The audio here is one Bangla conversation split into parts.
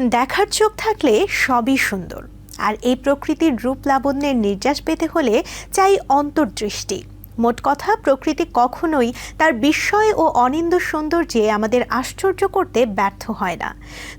দেখার চোখ থাকলে সবই সুন্দর। আর এই প্রকৃতির রূপ লাবণ্যের নির্যাস পেতে হলে চাই অন্তর্দৃষ্টি। মোট কথা, প্রকৃতি কখনোই তার বিস্ময় ও অনিন্দ সৌন্দর্যে আমাদের আশ্চর্য করতে ব্যর্থ হয় না।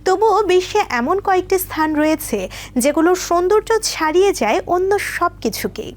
তবুও বিশ্বে এমন কয়েকটি স্থান রয়েছে যেগুলোর সৌন্দর্য ছাড়িয়ে যায় অন্য সব কিছুকেই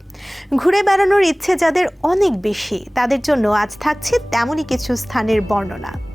ঘুরে বেড়ানোর ইচ্ছে যাদের অনেক বেশি, তাদের জন্য আজ থাকছে তেমনই কিছু স্থানের বর্ণনা।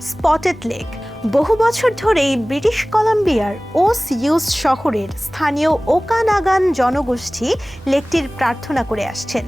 Spotted lake. বহু বছর ধরেই ব্রিটিশ কলাম্বিয়ার ওস ইউস শহরের স্থানীয় ওকানাগান জনগোষ্ঠী লেকটির প্রার্থনা করে আসছেন।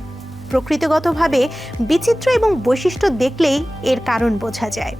প্রকৃতিগতভাবে বিচিত্র এবং বৈশিষ্ট্য দেখলেই এর কারণ বোঝা যায়।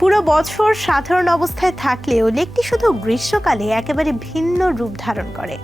পুরো বছর সাধারণ অবস্থায় থাকলেও লেকটি শুধু গ্রীষ্মকালে একেবারে ভিন্ন রূপ ধারণ করে।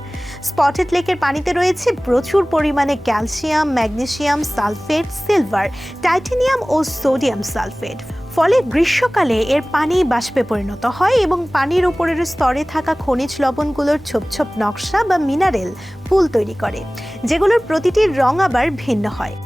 স্পটেড লেকের পানিতে রয়েছে প্রচুর পরিমাণে calcium, magnesium, sulphate, silver, titanium ও সোডিয়াম সালফেট। ফলে গ্রীষ্মকালে এর পানি বাষ্পে পরিণত হয় এবং পানির উপরের স্তরে থাকা খনিজ লবণগুলোর ছোপ ছোপ নকশা বা মিনারেল পুল তৈরি করে, যেগুলোর প্রতিটির রং আবার ভিন্ন হয়।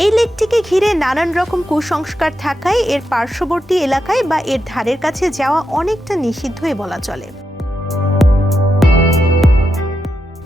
এই লেকটিকে ঘিরে নানান রকম কুসংস্কার থাকায় এর পার্শ্ববর্তী এলাকায় বা এর ধারের কাছে যাওয়া অনেকটা নিষিদ্ধই বলা চলে।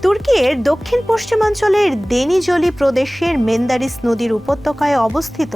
তুর্কির দক্ষিণ পশ্চিমাঞ্চলের দেনিজলি প্রদেশের মেন্দারিস নদীর উপত্যকায় অবস্থিত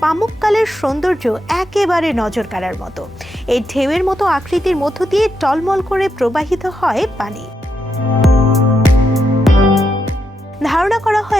পামুককালের সৌন্দর্য একেবারে নজর কাড়ার মতো। এই ঢেউয়ের মতো আকৃতির মধ্য দিয়ে টলমল করে প্রবাহিত হয় পানি।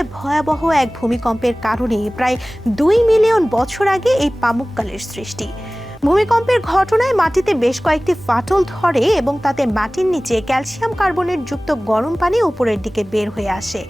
ধারণা ভয়াবহ এক ভূমিকম্পের কারণে প্রায় দুই মিলিয়ন বছর আগে এই পামুককালের সৃষ্টি। ভূমিকম্পের ঘটনায় মাটিতে বেশ কয়েকটি ফাটল ধরে এবং তাতে মাটির নিচে ক্যালসিয়াম কার্বনেট যুক্ত গরম পানি উপরের দিকে বের হয়ে আসে।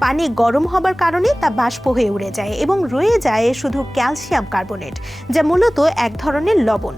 পানি গরম হবার কারণে তা বাষ্প হয়ে উড়ে যায় এবং রয়ে যায় শুধু ক্যালসিয়াম কার্বনেট, যা মূলত এক ধরনের লবণ।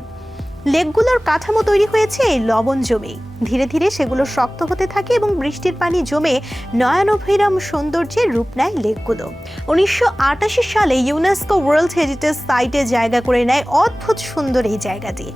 লেকগুলোর কাঠামো তৈরি হয়েছে এই লবণ জমেই ধীরে ধীরে সেগুলো শক্ত হতে থাকে এবং বৃষ্টির পানি জমে নয়নভিরাম সৌন্দর্যের রূপ নেয় লেকগুলো। উনিশশো আটাশি সালে ইউনেস্কো ওয়ার্ল্ড হেরিটেজ সাইটে জায়গা করে নেয় অদ্ভুত সুন্দর এই জায়গাটি।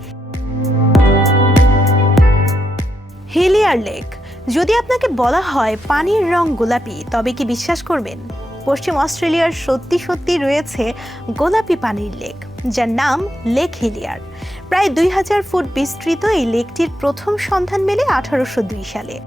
Hillier lake. যদি আপনাকে বলা হয় পানির রং গোলাপি, তবে কি বিশ্বাস করবেন? পশ্চিম অস্ট্রেলিয়ার সত্যি সত্যি রয়েছে গোলাপি পানির লেক। যার নাম লেক হিলিয়ার। প্রায় দুই হাজার ফুট বিস্তৃত এই লেকটির প্রথম সন্ধান মেলে আঠারোশো দুই সালে।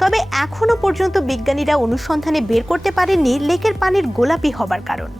তবে এখনও পর্যন্ত বিজ্ঞানীরা অনুসন্ধানে বের করতে পারেননি লেকের পানির গোলাপি হবার কারণ।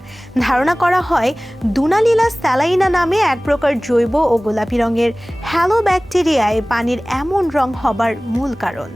ধারণা করা হয়, দুনালিলা স্যালাইনা নামে এক প্রকার জৈব ও গোলাপি রঙের হ্যালো ব্যাকটেরিয়ায় পানির এমন রং হবার মূল কারণ।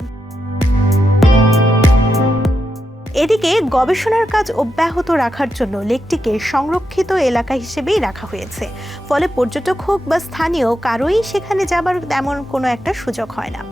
এদিকে গবেষণার কাজ অব্যাহত রাখার জন্য লেকটিকে সংরক্ষিত এলাকা হিসেবেই রাখা হয়েছে। ফলে পর্যটক হোক বা স্থানীয়, কারোই সেখানে যাবার তেমন কোনো একটা সুযোগ হয় না।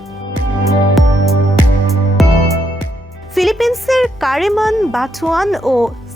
ফিলিপিন্সের কারেমান বাচুয়ান ও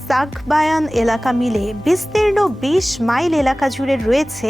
সাগবায়ান এলাকা মিলে বিস্তীর্ণ বিশ মাইল এলাকা জুড়ে রয়েছে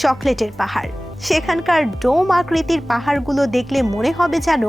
চকলেটের পাহাড়। সেখানকার ডোম আকৃতির পাহাড়গুলো দেখলে মনে হবে যেন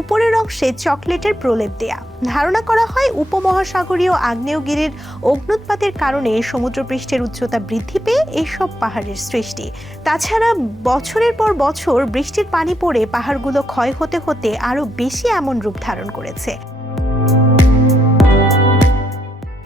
উপরের অংশে চকলেটের প্রলেপ দেয়া। ধারণা করা হয় উপমহাসাগরীয় আগ্নেয়গিরির অগ্নুৎপাতের কারণে সমুদ্রপৃষ্ঠের উচ্চতা বৃদ্ধি পেয়ে এইসব পাহাড়ের সৃষ্টি। তাছাড়া বছরের পর বছর বৃষ্টির পানি পড়ে পাহাড়গুলো ক্ষয় হতে হতে আরও বেশি এমন রূপ ধারণ করেছে।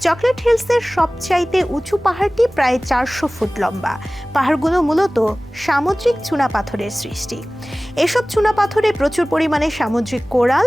চকলেট হিলসের সবচাইতে উঁচু পাহাড়টি প্রায় চারশো ফুট লম্বা। পাহাড়গুলো মূলত সামুদ্রিক চুনাপাথরের সৃষ্টি। এসব চুনাপাথরে প্রচুর পরিমাণে সামুদ্রিক কোরাল,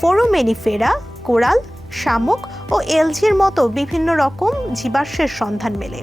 ফোরোমেনিফেরা, কোরাল, শামুক ও এলজির মতো বিভিন্ন রকম জীবাশ্মের সন্ধান মেলে।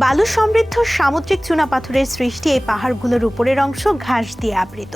বালু সমৃদ্ধ সামুদ্রিক চুনাপাথরের সৃষ্টি এই পাহাড়গুলোর উপরের অংশ ঘাস দিয়ে আবৃত।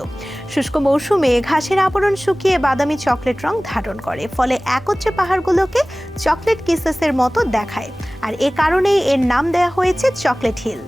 শুষ্ক মৌসুমে ঘাসের আবরণ শুকিয়ে বাদামি চকলেট রং ধারণ করে, ফলে একত্রে পাহাড়গুলোকে চকলেট কিসেসের মতো দেখায়। আর এ কারণেই এর নাম দেওয়া হয়েছে চকলেট হিল।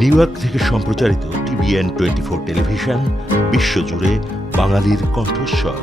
নিউ ইয়র্ক থেকে সম্প্রচারিত টিভিএন টোয়েন্টি ফোর টেলিভিশন, বিশ্বজুড়ে বাঙালির কণ্ঠস্বর।